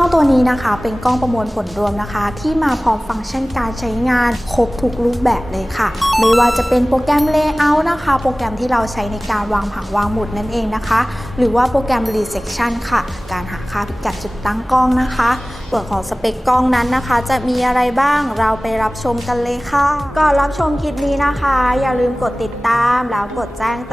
ล้องตัวนี้นะคะ เป็นกล้องประมวลผลรวมนะคะ ที่มาพร้อมฟังก์ชันการใช้งาน ครบทุกรูปแบบเลยค่ะ ไม่ว่าจะเป็นโปรแกรม Layout นะคะ โปรแกรมที่เราใช้ในการวางผังวางหมุดนั่นเองนะคะ หรือว่าโปรแกรม Resection ค่ะ การหาค่าพิกัดจุดตั้งกล้องนะคะ ส่วนของสเปคกล้องนั้นนะคะ จะมีอะไรบ้างเราไปรับชมกันเลยค่ะ ก่อนรับชมคลิปนี้นะคะ อย่าลืมกดติดตาม แล้วกดแจ้งเ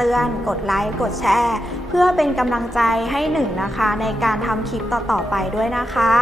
ตือน กดไลค์กดแชร์ เพื่อเป็นกำลังใจให้หนึ่งนะคะ ในการทำคลิปต่อๆไปด้วยนะคะ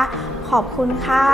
ขอบคุณค่ะ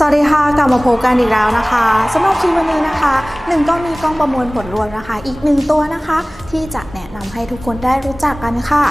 สวัสดีค่ะกลับมาพบกันอีกแล้วนะคะสำหรับคลิปวันนี้นะคะหนึ่งก็มีกล้องประมวลผลรวมนะคะ อีกหนึ่งตัวนะคะ ที่จะแนะนำให้ทุกคนได้รู้จักกันค่ะ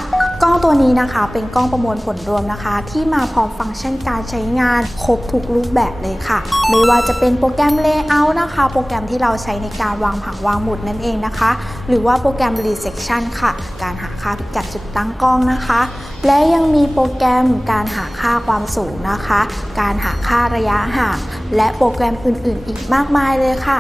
กล้องตัวนี้นะคะ เป็นกล้องประมวลผลรวมนะคะ ที่มาพร้อมฟังก์ชันการใช้งาน ครบทุกรูปแบบเลยค่ะ ไม่ว่าจะเป็นโปรแกรม Layout นะคะ โปรแกรมที่เราใช้ในการวางผังวางหมุดนั่นเองนะคะ หรือว่าโปรแกรม Resection ค่ะ การหาค่าพิกัดจุดตั้งกล้องนะคะ และยังมีโปรแกรมการหาค่าความสูงนะคะ การหาค่าระยะห่างและโปรแกรมอื่น ๆ อีกมากมายเลยค่ะ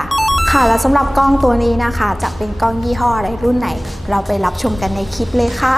ค่ะและสำหรับกล้องตัวนี้นะคะ จะเป็นกล้องยี่ห้ออะไรรุ่นไหน เราไปรับชมกันในคลิปเลยค่ะ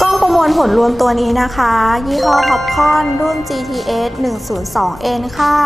กล้องประมวลผลรวมตัวนี้นะคะ ยี่ห้อท็อปคอนรุ่น GTS 102N ค่ะ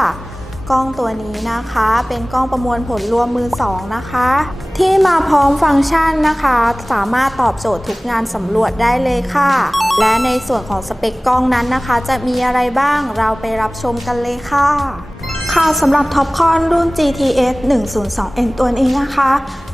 กล้องตัวนี้นะคะ เป็นกล้องประมวลผลรวมมือสองนะคะ ที่มาพร้อมฟังก์ชันนะคะ สามารถตอบโจทย์ทุกงานสำรวจได้เลยค่ะ และในส่วนของสเปคกล้องนั้นนะคะ จะมีอะไรบ้างเราไปรับชมกันเลยค่ะ ค่ะสำหรับท็อปคอนรุ่น GTS 102N ตัวนี้นะคะ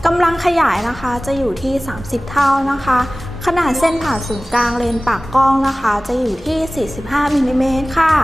กำลังขยายนะคะจะอยู่ที่ 30 เท่านะคะ ขนาดเส้นผ่าศูนย์กลางเลนส์ปากกล้องนะคะ จะอยู่ที่ 45มิลลิเมตรค่ะ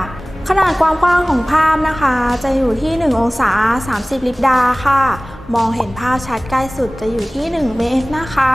ขนาดความกว้างของภาพนะคะ จะอยู่ที่ 1 องศา 30 ลิปดาค่ะ มองเห็นภาพชัดใกล้สุดจะอยู่ที่ 1 เมตรนะคะ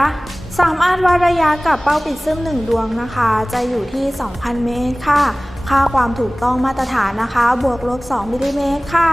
สามารถวัดระยะกับเป้าปิดซึม1ดวงนะคะ จะอยู่ที่ 2,000 เมตรค่ะ ค่าความถูกต้องมาตรฐานนะคะ บวกลบ 2 มิลลิเมตรค่ะ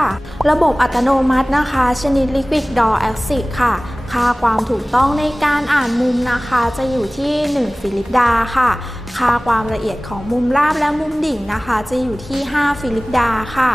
ระบบอัตโนมัตินะคะ ชนิด Liquid Door Axis ค่ะ ค่าความถูกต้องในการอ่านมุมนะคะ จะอยู่ที่ 1 ฟิลิปดาค่ะ ค่าความละเอียดของมุมราบและมุมดิ่งนะคะ จะอยู่ที่ 5 ฟิลิปดาค่ะ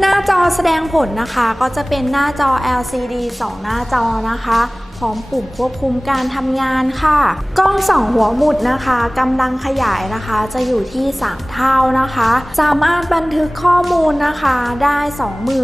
หน้าจอแสดงผลนะคะก็จะเป็นหน้าจอ LCD 2 หน้าจอนะคะ พร้อมปุ่มควบคุมการทำงานค่ะ กล้องส่องหัวหมุดนะคะกำลังขยายนะคะ จะอยู่ที่ 3 เท่านะคะ สามารถบันทึกข้อมูลนะคะได้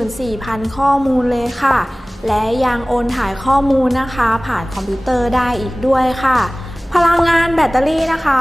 24,000 ข้อมูลเลยค่ะ และยังโอนถ่ายข้อมูลนะคะ ผ่านคอมพิวเตอร์ได้อีกด้วยค่ะพลังงานแบตเตอรี่นะคะ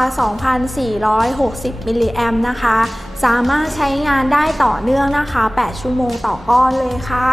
2,460 มิลลิแอมนะคะ สามารถใช้งานได้ต่อเนื่องนะคะ 8 ชั่วโมงต่อก้อนเลยค่ะ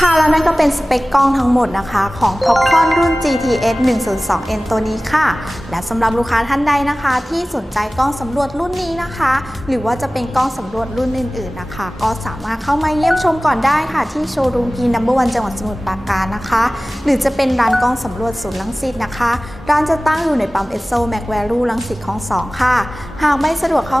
ค่ะแล้วนั่นก็เป็นสเปคกล้องทั้งหมดนะคะ ของ t o p c o n รุ่น GTS 102N ตัวนี้ค่ะ และสำหรับลูกค้าท่านใดนะคะ ที่สนใจกล้องสำรวจรุ่นนี้นะคะ หรือว่าจะเป็นกล้องสำรวจรุ่นอื่นๆนะคะ ก็สามารถเข้ามาเยี่ยมชมก่อนได้ค่ะ ที่โชว์รูมกีนัมเบอร์วันจังหวัดสมุทรปราการนะคะ หรือจะเป็นร้านกล้องสำรวจศูนย์ลังสิตนะคะ ร้านจะตั้งอยู่ในปั๊มเอสโซแมกแวลูลังสิตของสองค่ะ หากไม่สะดวกเข้า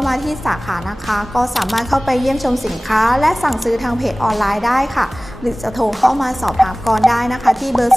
มาที่สาขานะคะ ก็สามารถเข้าไปเยี่ยมชมสินค้า และสั่งซื้อทางเพจออนไลน์ได้ค่ะ หรือจะโทรเข้ามาสอบถามก่อนได้นะคะ ที่เบอร์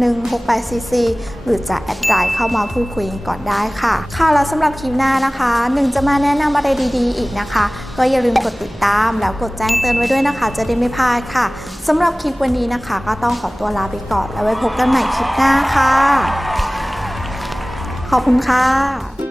02-181-6844 หรือจะแอดไลน์เข้ามาพูดคุยกันก่อนได้ค่ะ ค่ะแล้วสำหรับคลิปหน้านะคะหนึ่งจะมาแนะนำอะไรดีๆ อีกนะคะ ก็อย่าลืมกดติดตามแล้วกดแจ้งเตือนไว้ด้วยนะคะ จะได้ไม่พลาดค่ะสำหรับคลิปวันนี้นะคะ ก็ต้องขอตัวลาไปก่อน แล้วไว้พบกันใหม่คลิปหน้าค่ะ ขอบคุณค่ะ